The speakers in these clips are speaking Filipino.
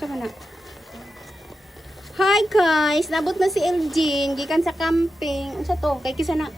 Man na? Hi guys, nabot na si Elgin gikan sa camping. Unsa to? Kay kisa na.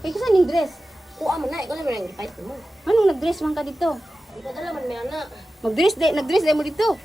Kay kisa ning dress. Kuha mo na, ikaw naman ang fight mo. Anong nag-dress man ka dito? Ikaw na naman may anak. Mag-dress de, nag-dress de mo dito.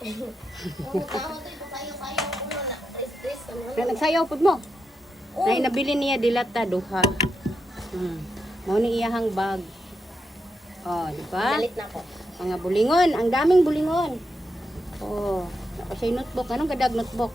Na, ano Kaya na. nagsayaw pud mo. Oo. Nay nabili niya dilata duha. Hmm. Mao ni iyahang bag. Oh, di ba? Galit na ako. Mga bulingon, ang daming bulingon. Oh, ako siya notebook. Anong gadag notebook?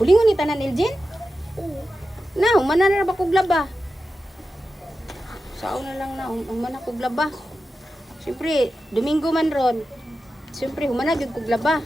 Bulingon ni tanan Elgin? Oo. Na, humana na ba kog laba? Sao na lang na, hum- humana kog laba. Siyempre, Domingo man ron. Siyempre, humana gyud kog laba.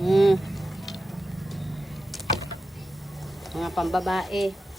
Hmm. Mga pambabae.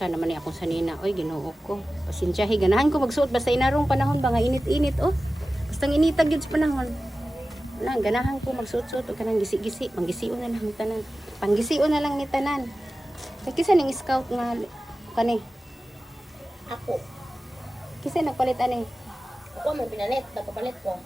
Tap- Sa naman ni akong sanina. Oy, ginoo ko. Pasensyahe, ganahan ko magsuot. Basta inarong panahon ba nga init-init, oh. Basta initag yun sa panahon. Wala, ganahan ko magsuot-suot o kanang gisi-gisi. Panggisiyo na lang ni tanan. Panggisiyo na lang ni tanan. Kay kisa ning scout nga kani. Ako. Kisa nagpalit ani. Ako mo pinalit, nagpapalit ko.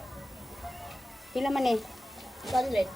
Pila man eh. 100.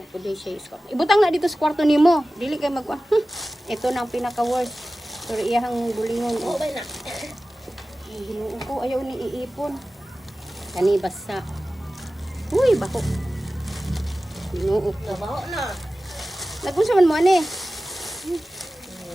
Nagpuday siya yung scout. Ibutang na dito sa kwarto nimo. Dili kay mag hmm, Ito na ang pinaka-worst. Pero iyahang bulingon. Oo Oh. ba na? Ginoo ko, ayaw ni iipon. Kani basa. Uy, bako. Ginoo ko. Nabaho na. Nagunsa man mo ani. Hmm,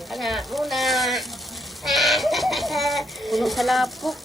Kana, muna. Puno sa lapok.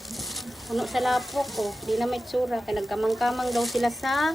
Puno sa lapok ko. Di na may tsura. Kaya nagkamang-kamang daw sila sa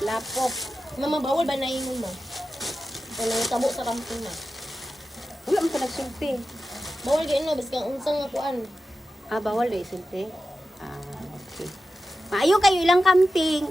lapok. Mama, bawal ba na ingon mo? Kung nangitabo sa kampung na. Wala mo ka nagsulti. Bawal kayo no, basta kang unsang nga kuan. Ah, bawal eh, sulti. Ah, okay. Maayo kayo ilang camping.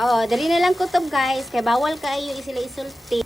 Oh, dali na lang kutob guys. Kaya bawal kayo sila isulti.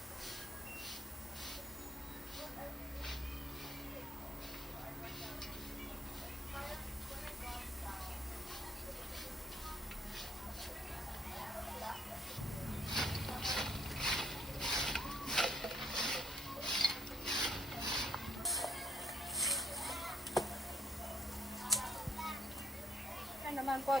Po?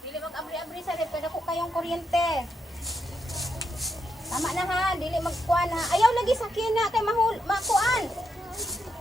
Dili mag-abri-abri sa rep, kada ko kayong kuryente. Tama na ha, dili magkuan ha. Ayaw lagi sa kina kay mahul makuan.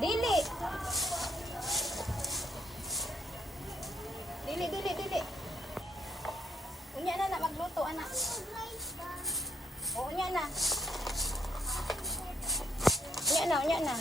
Dili. Dili, dili, dili. Unya na na magluto anak. Oo, unya na. Unya na, unya na.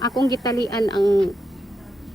Akong gitalian ang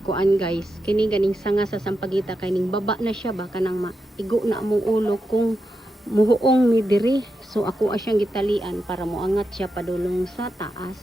kuan guys. Kini ganing sanga sa sampagita kay ning baba na siya ba kanang maigo na among ulo kung muhuong mi diri. So ako asyang gitalian para moangat siya padulong sa taas.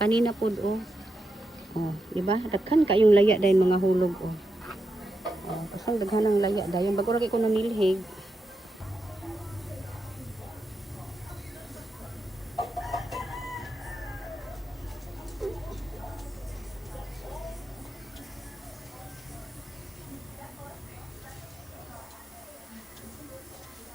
Kanina pod oh. Oh, di ba? Daghan kayong laya dayon mga hulog oh. Oh, kasang daghan ang laya dayon bago ra kay ko nilhig.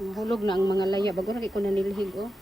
Hulog na ang mga laya bago kay ko nanilhig oh.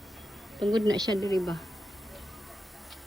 Tungod na siya diri ba.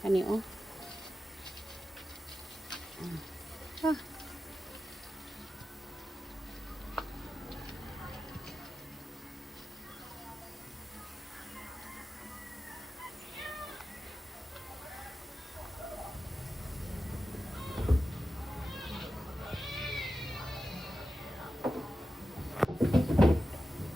Kani oh. Ah.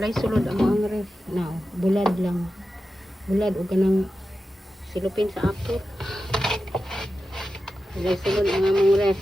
Walay sulod ang mga ref. Now, bulad lang. Bulad o ganang silupin sa apot. Walay sulod ang among ref.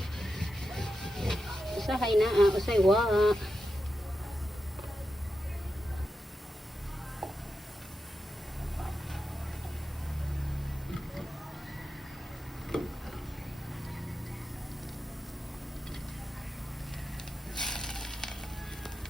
Usahay na, ah, usay wa.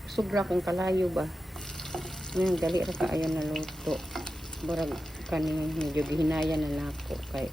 sobra kong kalayo ba ngayon gali ra kaayo na luto barag kani medyo gihinaya na nako kay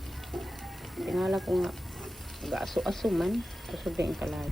tingala ko nga gaaso-aso man kusog yung kalayo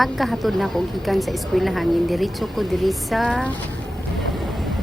pagkahatod na kong gikan sa eskwelahan yung diretso ko diri sa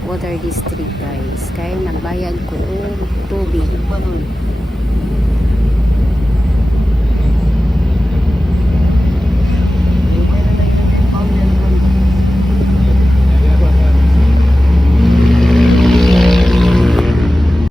water district guys. Kaya nagbayad ko og tubig